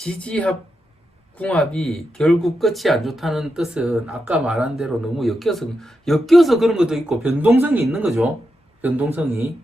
지지합 궁합이 결국 끝이 안 좋다는 뜻은 아까 말한 대로 너무 엮여서 엮여서 그런 것도 있고 변동성이 있는 거죠. 변동성이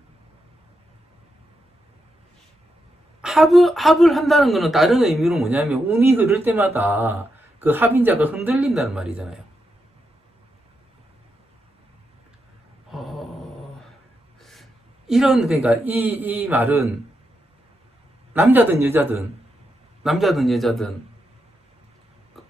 합을 합을 한다는 거는 다른 의미로 뭐냐면 운이 흐를 때마다 그 합인자가 흔들린다는 말이잖아요. 어, 이런 그러니까 이 이 말은 남자든 여자든 남자든 여자든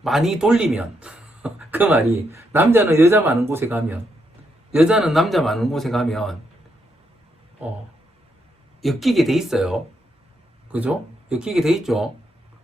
많이 돌리면 그 말이 남자는 여자 많은 곳에 가면 여자는 남자 많은 곳에 가면 어 엮이게 돼 있어요. 그죠? 엮이게 돼 있죠.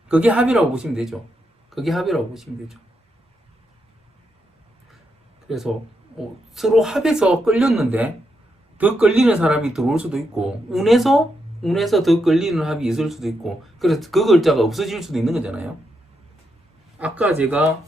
그게 합이라고 보시면 되죠. 그게 합이라고 보시면 되죠. 그래서 어, 서로 합해서 끌렸는데 더 끌리는 사람이 들어올 수도 있고 운에서 운에서 더 끌리는 합이 있을 수도 있고 그래서 그 글자가 없어질 수도 있는 거잖아요. 아까 제가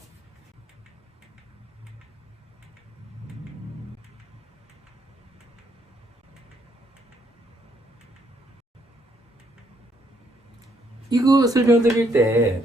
이거 설명드릴 때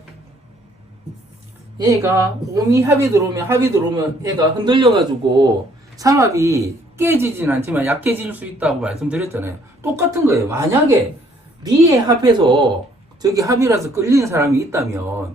얘가 오미 합이 들어오면 합이 들어오면 얘가 흔들려 가지고 삼합이 깨지진 않지만 약해질 수 있다고 말씀드렸잖아요. 똑같은 거예요. 만약에 미에 합해서 저기 합이라서 끌리는 사람이 있다면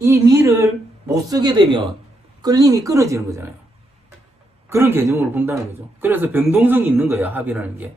이 미를 못 쓰게 되면 끌림이 끊어지는 거잖아요. 그런 개념으로 본다는 거죠. 그래서 변동성이 있는 거예요. 합이라는 게.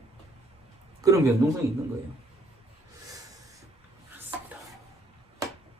그런 변동성이 있는 거예요.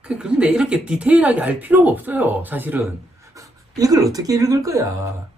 그- 그런데 이렇게 디테일하게 알 필요가 없어요. 사실은. 이걸 어떻게 읽을 거야?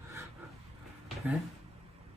예?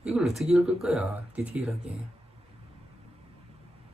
이걸 어떻게 읽을 거야? 디테일하게.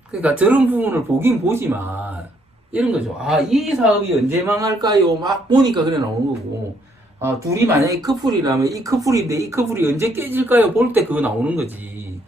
그러니까 저런 부분을 보긴 보지만 이런 거죠. 아, 이 사업이 언제 망할까요? 막 보니까 그래 나오는 거고. 아, 둘이 만약에 커플이라면 이 커플인데 이 커플이 언제 깨질까요? 볼 때 그거 나오는 거지.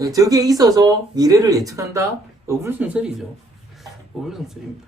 예, 저게 있어서 미래를 예측한다? 어불성설이죠. 어불성설입니다.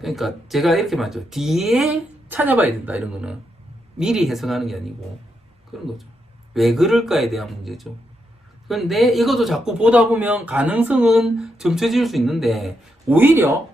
그러니까 제가 이렇게 말죠. 뒤에 찾아봐야 된다 이런 거는 미리 해석하는 게 아니고 그런 거죠. 왜 그럴까에 대한 문제죠. 그런데 이것도 자꾸 보다 보면 가능성은 점쳐질 수 있는데 오히려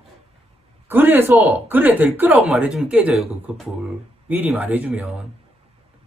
그래서 그래 될 거라고 말해주면 깨져요 그 커플 미리 말해주면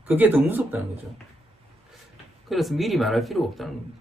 그게 더 무섭다는 거죠. 그래서 미리 말할 필요가 없다는 겁니다.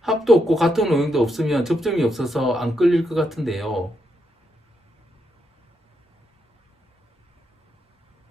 합도 없고 같은 오행도 없으면 접점이 없어서 안 끌릴 것 같은데요.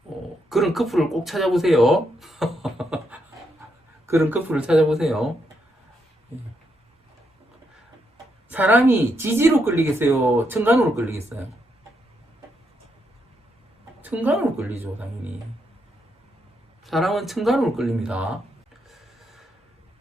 어, 그런 커플을 꼭 찾아보세요. 그런 커플을 찾아보세요. 예. 사람이 지지로 끌리겠어요? 천간으로 끌리겠어요? 천간으로 끌리죠, 당연히. 사람은 천간으로 끌립니다.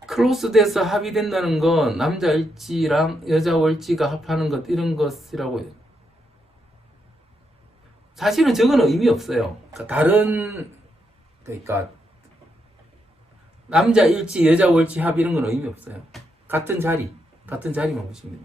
클로스돼서 합의된다는 건 남자 일지랑 여자 월지가 합하는 것 이런 것이라고. 사실은 저거는 의미 없어요. 그러니까 다른 그러니까 남자 일지 여자 월지 합 이런 건 의미 없어요. 같은 자리 같은 자리만 보시면.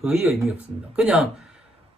거의 의미 없습니다. 그냥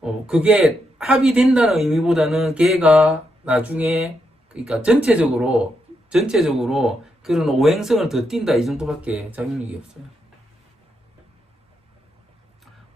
어 그게 합의된다는 의미보다는 걔가 나중에 그러니까 전체적으로 전체적으로 그런 오행성을 더 띈다 이 정도밖에 작용력이 없어요.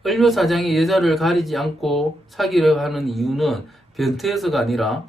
을묘 사장이 여자를 가리지 않고 사귀려 하는 이유는 변태여서가 아니라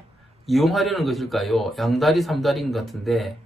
이용하려는 것일까요? 양다리 삼다리인 것 같은데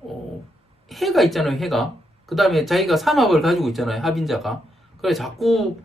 어, 해가 있잖아요 해가 그 다음에 자기가 삼합을 가지고 있잖아요 합인자가 그래 자꾸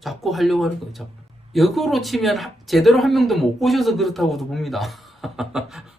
자꾸 하려고 하는 거예요 역으로 치면 하- 제대로 한 명도 못 꼬셔서 그렇다고도 봅니다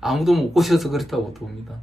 아무도 못 꼬셔서 그렇다고 봅니다.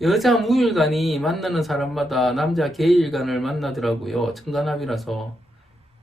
여자 무일간이 만나는 사람마다 남자 개일간을 만나더라고요. 청간합이라서.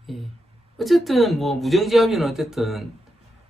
예. 어쨌든 뭐 무정지합이는 어쨌든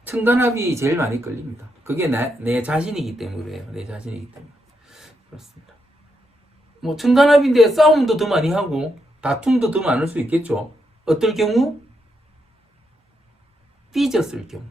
청간합이 제일 많이 끌립니다. 그게 나, 내 자신이기 때문에 그래요. 내 자신이기 때문에. 그렇습니다. 뭐 청간합인데 싸움도 더 많이 하고 다툼도 더 많을 수 있겠죠. 어떨 경우? 삐졌을 경우.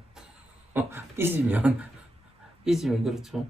삐지면 삐지면 그렇죠.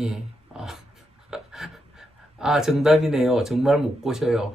예. 아, 아 정답이네요. 정말 못 꼬셔요.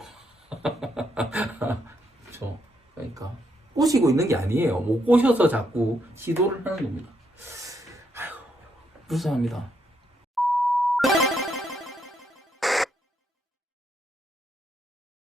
그렇죠. 그러니까 꼬시고 있는 게 아니에요. 못 꼬셔서 자꾸 시도를 하는 겁니다. 아휴, 불쌍합니다.